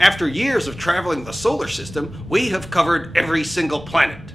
After years of traveling the solar system, we have covered every single planet.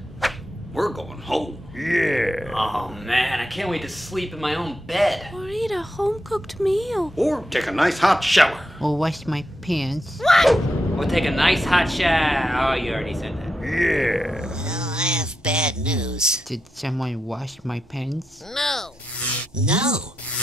We're going home. Yeah. Oh man, I can't wait to sleep in my own bed. Or eat a home cooked meal. Or take a nice hot shower. Or wash my pants. We'll take a nice hot shower. Oh, you already said that. Well, oh, I have bad news. Did someone wash my pants? No.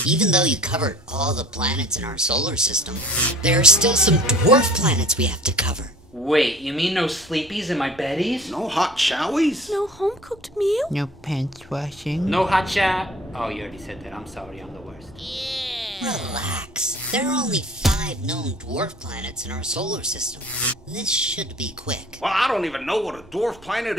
Even though you covered all the planets in our solar system, there are still some dwarf planets we have to cover. Wait, you mean no sleepies in my beddies? No hot showies? No home cooked meal? No pants washing? No hot shower? Oh, you already said that. I'm sorry, I'm the worst. Yeah. Relax. There are only five known dwarf planets in our solar system. This should be quick. Well, I don't even know what a dwarf planet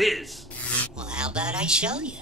is. Well, how about I show you?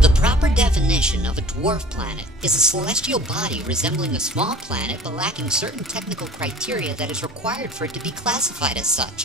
The proper definition of a dwarf planet is a celestial body resembling a small planet but lacking certain technical criteria that is required for it to be classified as such.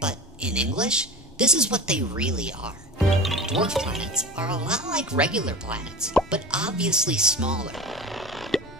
But in English, this is what they really are. Dwarf planets are a lot like regular planets, but obviously smaller.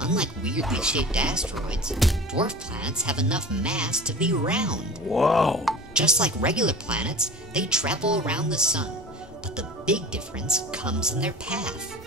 Unlike weirdly shaped asteroids, dwarf planets have enough mass to be round. Whoa. Just like regular planets, they travel around the sun, but the big difference comes in their path.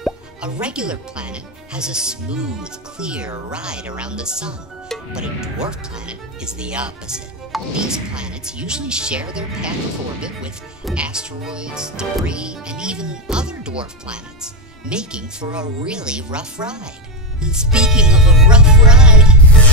A regular planet has a smooth, clear ride around the sun, but a dwarf planet is the opposite. These planets usually share their path of orbit with asteroids, debris, and even other dwarf planets, making for a really rough ride. And speaking of a rough ride,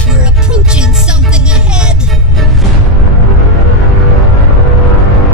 we're approaching something ahead.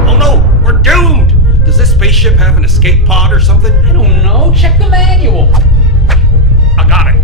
Oh no, we're doomed! Does this spaceship have an escape pod or something? I don't know. Check the manual. I got it.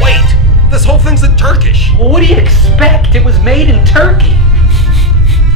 Wait, this whole thing's in Turkish. Well, what do you expect? It was made in Turkey.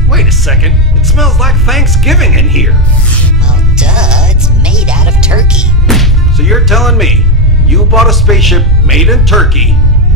Wait a second, it smells like Thanksgiving in here. Well, duh, it's made out of turkey. So you're telling me you bought a spaceship made in Turkey,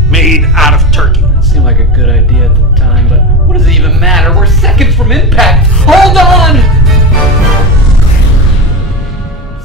made out of turkey? Seemed like a good idea at the time, but what does it even matter? We're seconds from impact. Hold on!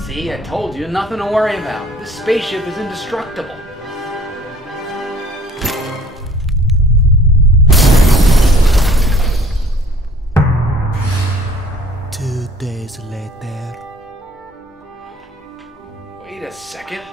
See, I told you, nothing to worry about. This spaceship is indestructible. Two days later. Wait a second.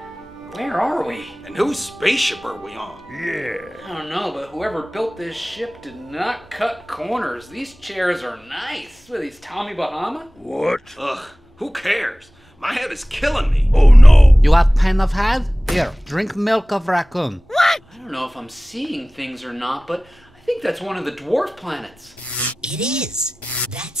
Where are we? And whose spaceship are we on? Yeah. I don't know, but whoever built this ship did not cut corners. These chairs are nice. What are these, Tommy Bahama? What? Ugh, who cares? My head is killing me. Oh no. You have pain of head? Here, drink milk of raccoon. What? I don't know if I'm seeing things or not, but I think that's one of the dwarf planets. It is. That's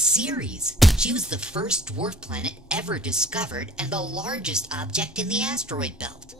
Ceres. She was the first dwarf planet ever discovered and the largest object in the asteroid belt.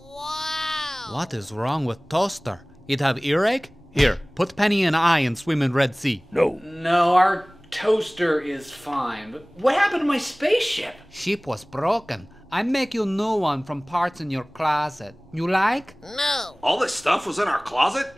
What is wrong with toaster? It have earache? Here, put Penny and I and swim in Red Sea. No. No, our toaster is fine. But what happened to my spaceship? Ship was broken. I make you new one from parts in your closet. You like? No. All this stuff was in our closet?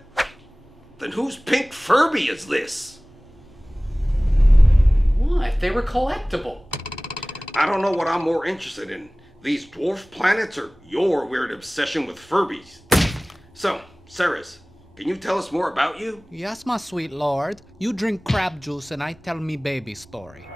Then whose pink Furby is this? What? They were collectible. I don't know what I'm more interested in these dwarf planets are your weird obsession with Furbies. So, Ceres, can you tell us more about you? Yes, my sweet lord. You drink crab juice and I tell me baby story.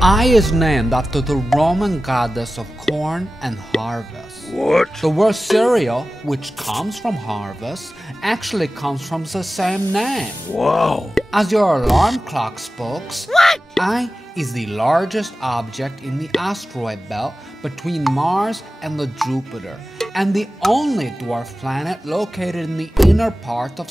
I is named after the Roman goddess of corn and harvest. What? The word cereal, which comes from harvest, actually comes from the same name. Wow. As your alarm clock spokes, what? I is the largest object in the asteroid belt between Mars and the Jupiter, and the only dwarf planet located in the inner part of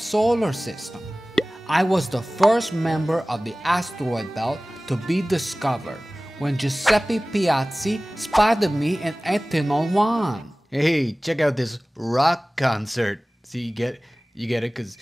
solar system. I was the first member of the asteroid belt to be discovered when Giuseppe Piazzi spotted me in 1801. Hey, check out this rock concert. See, you get you get it cuz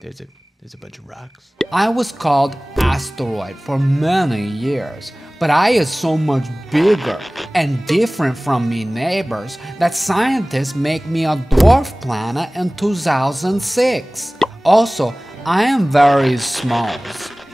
there's a there's a bunch of rocks. I was called asteroid for many years, but I is so much bigger and different from me neighbors that scientists make me a dwarf planet in 2006. Also, I am very small.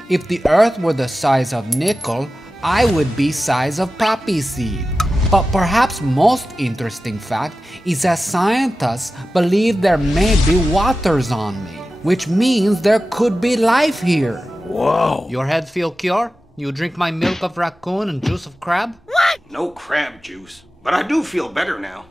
If the earth were the size of nickel, I would be size of poppy seed. But perhaps most interesting fact is that scientists believe there may be waters on me, which means there could be life here. Whoa. Your head feel cure? You drink my milk of raccoon and juice of crab? What? No crab juice, but I do feel better now.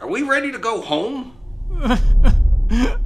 Are we ready to go home?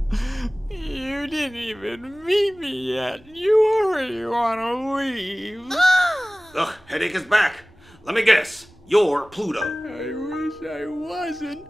You didn't even meet me yet. You already want to leave. Ugh, headache is back. Let me guess. You're Pluto. I wish I wasn't,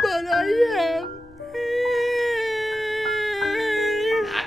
but I am.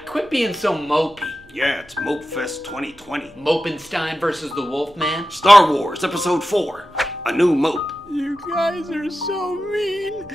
Quit being so mopey. Yeah, it's Mopefest 2020. Mopenstein versus the Wolfman. Star Wars Episode 4 A New Mope. You guys are so mean,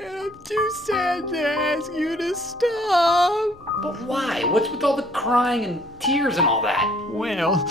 and I'm too sad to ask you to stop. But why? What's with all the crying and tears and all that? Well,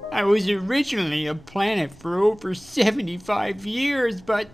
I was originally a planet for over 75 years, but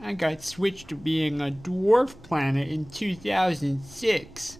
I got switched to being a dwarf planet in 2006.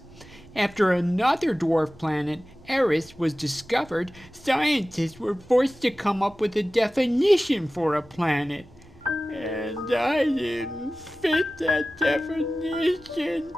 After another dwarf planet, Eris, was discovered, scientists were forced to come up with a definition for a planet. And I didn't fit that definition.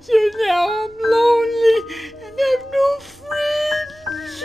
So now I'm lonely and have no friends.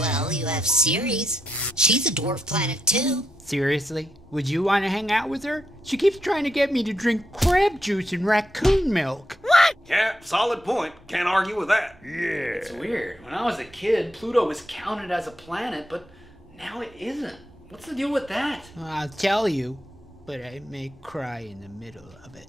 Well, you have Ceres. She's a dwarf planet too. Seriously? Would you want to hang out with her? She keeps trying to get me to drink crab juice and raccoon milk. Yeah, solid point. Can't argue with that. Yeah. It's weird. When I was a kid, Pluto was counted as a planet, but now it isn't. What's the deal with that? I'll tell you, but I may cry in the middle of it.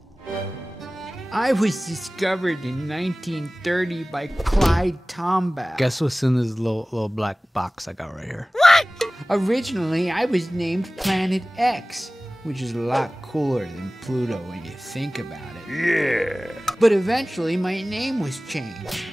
I was discovered in 1930 by Clyde Tombaugh. Guess what's in this little little black box I got right here? What? Originally, I was named Planet X, which is a lot cooler than Pluto when you think about it. Yeah. But eventually, my name was changed.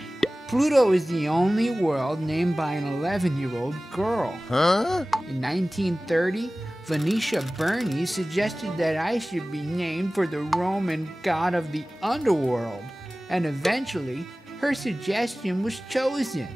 Pluto is the only world named by an 11 year old girl. Huh? In 1930, Venetia Burney suggested that I should be named for the Roman god of the underworld, and eventually, her suggestion was chosen.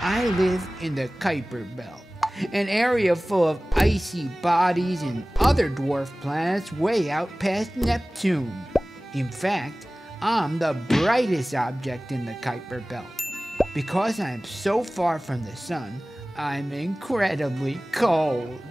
I live in the Kuiper Belt, an area full of icy bodies and other dwarf planets way out past Neptune. In fact, I'm the brightest object in the Kuiper Belt. Because I'm so far from the sun, I'm incredibly cold,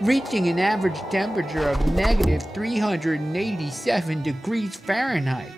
reaching an average temperature of negative 387 degrees Fahrenheit.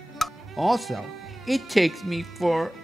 Also, it takes me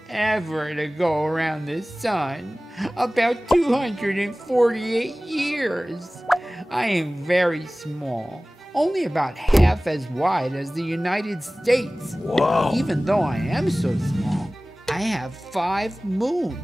forever to go around the sun, about 248 years. I am very small, only about half as wide as the United States. Whoa. Even though I am so small, I have five moons.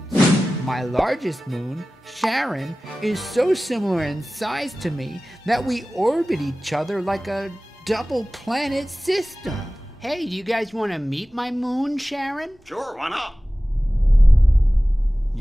My largest moon, Charon, is so similar in size to me that we orbit each other like a double planet system. Hey, do you guys want to meet my moon, Charon? Sure, why not?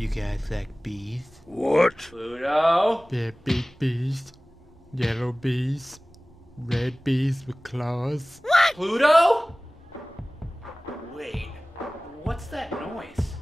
You guys like bees? What? Pluto? They're big bees, yellow bees, red bees with claws. What? Pluto? Wait, what's that noise?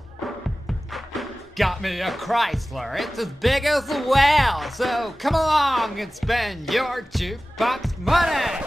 Got me a Chrysler. It's as big as a whale. So come along and spend your jukebox money.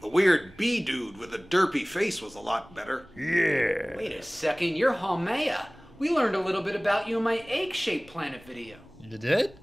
The weird bee dude with a derpy face was a lot better. Yeah. Wait a second, you're Haumea. We learned a little bit about you in my egg-shaped planet video. You did?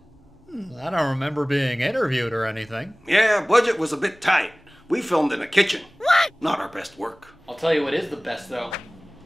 Hmm, I don't remember being interviewed or anything. Yeah, budget was a bit tight. We filmed in a kitchen. What? Not our best work. I'll tell you what is the best though.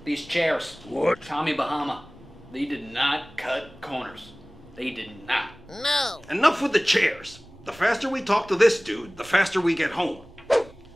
These chairs. What? Tommy Bahama. They did not cut corners. They did not. No. Enough with the chairs. The faster we talk to this dude, the faster we get home.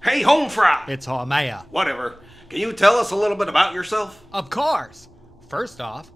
Hey, home fry! It's Haumea. Whatever. Can you tell us a little bit about yourself? Of course. First off,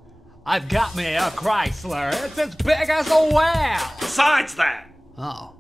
I've got me a Chrysler. It's as big as a whale. Besides that, Oh.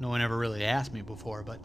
No one ever really asked me before, but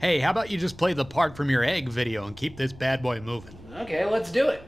hey, how about you just play the part from your egg video and keep this bad boy moving? Okay, let's do it.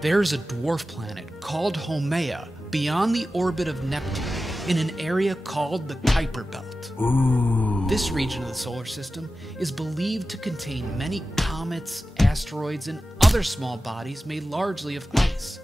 There's a dwarf planet called Haumea beyond the orbit of Neptune in an area called the Kuiper Belt. This region of the solar system is believed to contain many comets, asteroids, and other small bodies made largely of ice.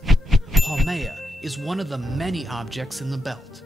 Haumea is one of the many objects in the belt.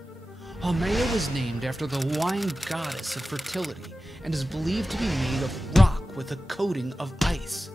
Haumea was named after the Hawaiian goddess of fertility and is believed to be made of rock with a coating of ice.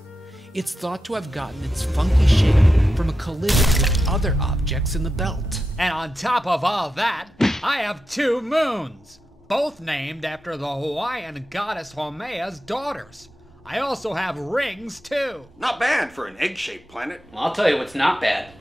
It's thought to have gotten its funky shape from a collision with other objects in the belt. And on top of all that, I have two moons, both named after the Hawaiian goddess Haumea's daughters. I also have rings too. Not bad for an egg-shaped planet. I'll tell you what's not bad.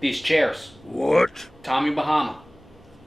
These chairs. What? Tommy Bahama.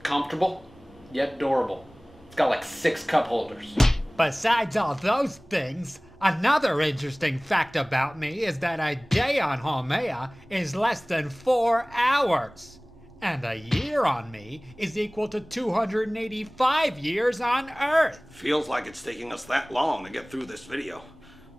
Comfortable, yet adorable. It's got like six cup holders. Besides all those things, another interesting fact about me is that a day on Haumea is less than four hours. And a year on me is equal to 285 years on Earth. Feels like it's taking us that long to get through this video.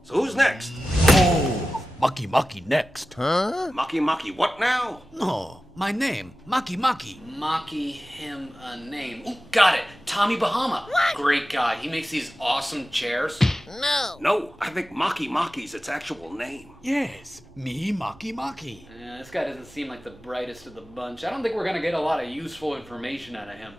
So who's next? Oh, Mucky Mucky next. Huh? Mucky Mucky what now? No, my name, Mucky Mucky. Maki him a name. Ooh, got it. Tommy Bahama. What? Great guy. He makes these awesome chairs. No. No, I think Makemake's its actual name. Yes, me Mucky Mucky. Yeah, this guy doesn't seem like the brightest of the bunch. I don't think we're gonna get a lot of useful information out of him.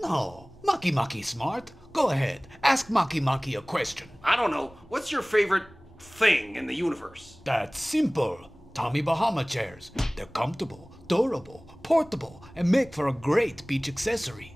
No, Mucky Mucky smart. Go ahead, ask Mucky Mucky a question. I don't know. What's your favorite thing in the universe? That's simple. Tommy Bahama chairs. They're comfortable, durable, portable, and make for a great beach accessory.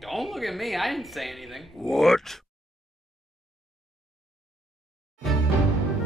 Don't look at me. I didn't say anything. What?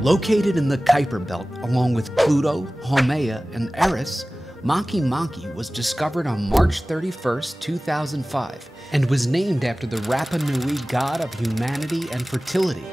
Located in the Kuiper Belt along with Pluto, Haumea, and Eris, Makemake was discovered on March 31, 2005, and was named after the Rapa Nui god of humanity and fertility.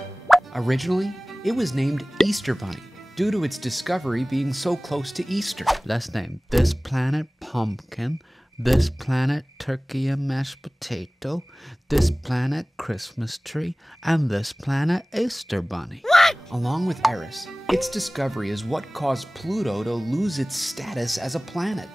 Originally, it was named Easter Bunny due to its discovery being so close to Easter. Let's name this planet Pumpkin, this planet Turkey and mashed potato, this planet Christmas tree, and this planet Easter Bunny. What? Along with Eris, its discovery is what caused Pluto to lose its status as a planet.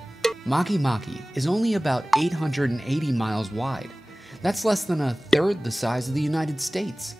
Makemake is only about 880 miles wide. That's less than a third the size of the United States.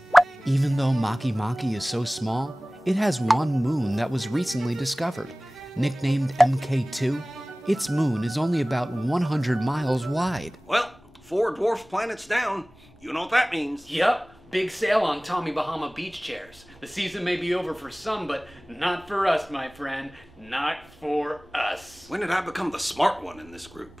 Even though Makemake is so small, it has one moon that was recently discovered. Nicknamed MK2, its moon is only about 100 miles wide. Well, four dwarf planets down. You know what that means. Yep. Big sale on Tommy Bahama beach chairs. The season may be over for some, but not for us, my friend. Not for us. When did I become the smart one in this group?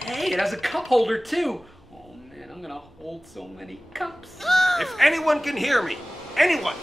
Hey, it has a cup holder too. Oh man, I'm gonna hold so many cups. If anyone can hear me, anyone,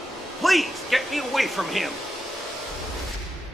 please get me away from him.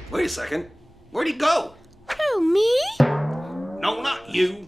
Wait a second. Where'd he go? Who, me? No, not you.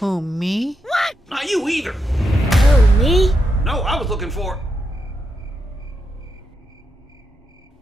Who, me? What? Not you either. Who, me? No, I was looking for.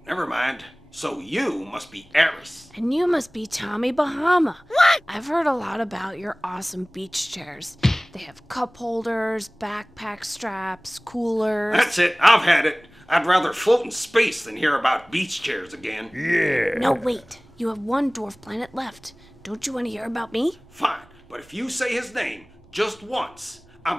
Never mind. So you must be Eris. And you must be Tommy Bahama. What? I've heard a lot about your awesome beach chairs. They have cup holders, backpack straps, coolers. That's it. I've had it. I'd rather float in space than hear about beach chairs again. Yeah. No, wait. You have one dwarf planet left. Don't you want to hear about me? Fine, but if you say his name just once, I'm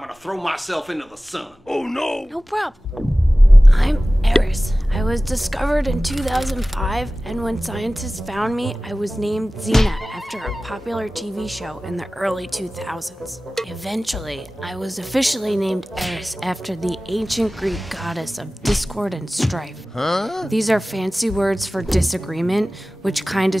gonna throw myself into the sun. Oh no! No problem. I'm Eris. I was discovered in 2005, and when scientists found me, I was named Xena after a popular TV show in the early 2000s. Eventually, I was officially named Eris after the ancient Greek goddess of discord and strife. Huh? These are fancy words for disagreement, which kinda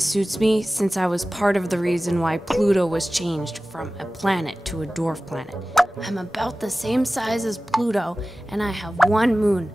suits me since I was part of the reason why Pluto was changed from a planet to a dwarf planet. I'm about the same size as Pluto, and I have one moon,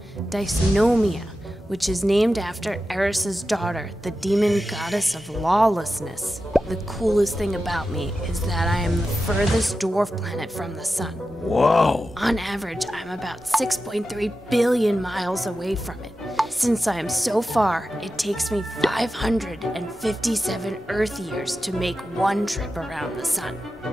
Dysnomia, which is named after Eris's daughter, the demon goddess of lawlessness. The coolest thing about me is that I am the furthest dwarf planet from the sun. Whoa. On average, I'm about 6.3 billion miles away from it. Since I am so far, it takes me 557 Earth years to make one trip around the sun.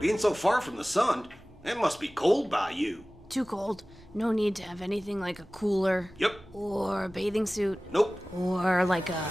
Being so far from the sun, it must be cold by you. Too cold. No need to have anything like a cooler Yep. or a bathing suit Nope. or like a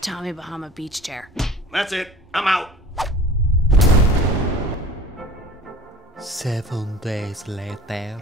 Tommy Bahama beach chair. That's it. I'm out. Seven days later.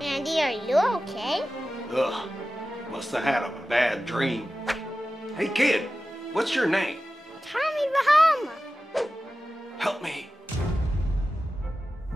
Andy, are you okay? Ugh. Must have had a bad dream. Hey kid, what's your name?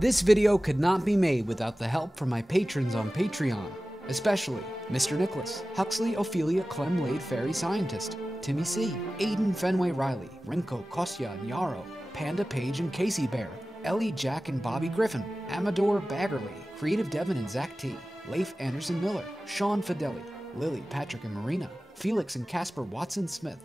This video could not be made without the help from my patrons on Patreon, especially Mr. Nicholas, Huxley Ophelia Clem Lade Fairy Scientist, Timmy C, Aiden Fenway Riley, Renko Kostya and Panda Page and Casey Bear, Ellie Jack and Bobby Griffin, Amador Baggerly, Creative Devon and Zach T, Leif Anderson Miller, Sean Fideli, Lily, Patrick and Marina, Felix and Casper Watson Smith,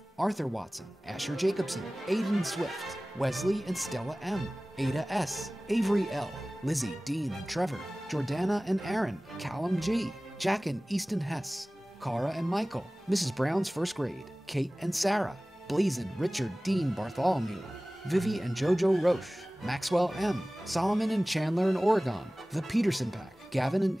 Arthur Watson, Asher Jacobson, Aiden Swift, Wesley and Stella M, Ada S, Avery L, Lizzie, Dean and Trevor, Jordana and Aaron, Callum G, Jack and Easton Hess, Cara and Michael, Mrs. Brown's first grade, Kate and Sarah, Blazin, Richard, Dean Bartholomew, Vivi and Jojo Roche, Maxwell M, Solomon and Chandler in Oregon, The Peterson Pack, Gavin and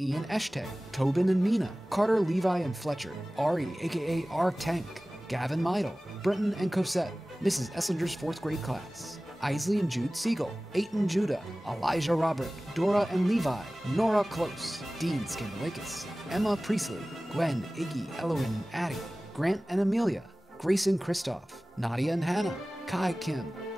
Ian Eshtay, Tobin and Mina, Carter, Levi and Fletcher, Ari aka R Tank, Gavin Meidel, Brenton and Cosette, Mrs. Eslinger's fourth grade class, Isley and Jude Siegel, Aiton Judah, Elijah Robert, Dora and Levi, Nora Close, Dean Scandalakis, Emma Priestley, Gwen, Iggy, Eloin, and Addie, Grant and Amelia, Grayson Christoph, Nadia and Hannah, Kai Kim,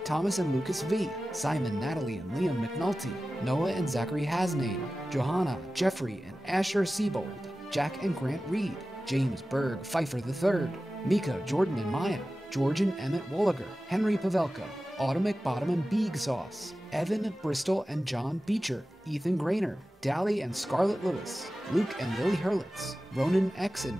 Thomas and Lucas V, Simon, Natalie, and Liam McNulty, Noah and Zachary Hasname, Johanna, Jeffrey, and Asher Siebold, Jack and Grant Reed, James Berg Pfeiffer III, Mika, Jordan, and Maya, George and Emmett Wolliger, Henry Pavelko, Autumn McBottom and Beeg Sauce, Evan, Bristol, and John Beecher, Ethan Grainer, Dally and Scarlett Lewis, Luke and Lily Hurlitz, Ronan X and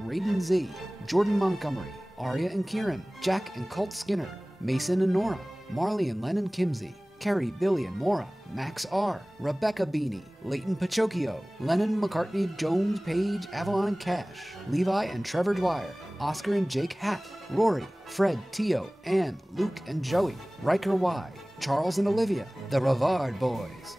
Raiden Z, Jordan Montgomery, Arya and Kieran, Jack and Colt Skinner, Mason and Nora, Marley and Lennon Kimsey, Kerry, Billy and Mora, Max R, Rebecca Beanie, Leighton Pachokio, Lennon McCartney, Jones, Page, Avalon and Cash, Levi and Trevor Dwyer, Oscar and Jake Hatt, Rory, Fred, Tio, Ann, Luke and Joey, Riker Y, Charles and Olivia, the Ravard Boys,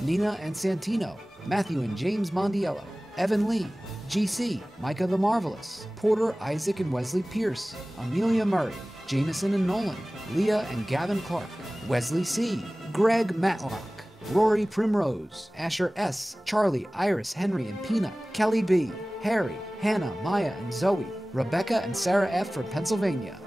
Nina and Santino, Matthew and James Mondiello, Evan Lee, GC, Micah the Marvelous, Porter, Isaac and Wesley Pierce, Amelia Murray, Jameson and Nolan, Leah and Gavin Clark, Wesley C, Greg Matlock, Rory Primrose, Asher S, Charlie, Iris, Henry and Peanut, Kelly B, Harry, Hannah, Maya and Zoe, Rebecca and Sarah F from Pennsylvania,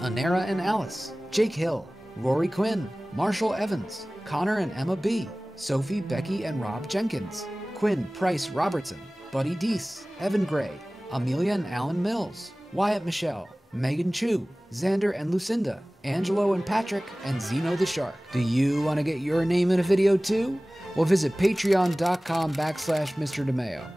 Anera and Alice, Jake Hill, Rory Quinn, Marshall Evans, Connor and Emma B, Sophie, Becky and Rob Jenkins, Quinn Price Robertson, Buddy Deese, Evan Gray, Amelia and Alan Mills, Wyatt Michelle, Megan Chu, Xander and Lucinda, Angelo and Patrick, and Zeno the Shark. Do you want to get your name in a video too? Well, visit patreon.com backslash Mr. DeMaio.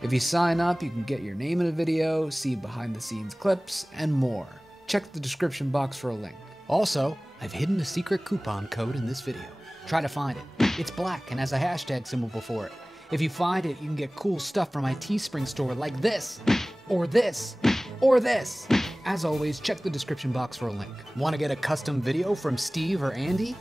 If you sign up, you can get your name in a video, see behind the scenes clips, and more. Check the description box for a link. Also, I've hidden a secret coupon code in this video. Try to find it. It's black and has a hashtag symbol before it. If you find it, you can get cool stuff from my Teespring store like this, or this, or this. As always, check the description box for a link. Want to get a custom video from Steve or Andy?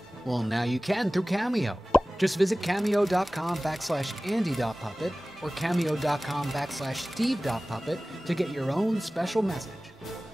Well, now you can through Cameo. Just visit cameo.com backslash andy.puppet or cameo.com backslash steve.puppet to get your own special message.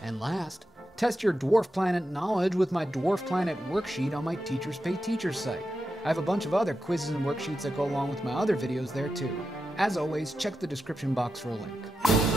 And last, test your Dwarf Planet knowledge with my Dwarf Planet worksheet on my Teachers Pay Teachers site. I have a bunch of other quizzes and worksheets that go along with my other videos there too. As always, check the description box for a link.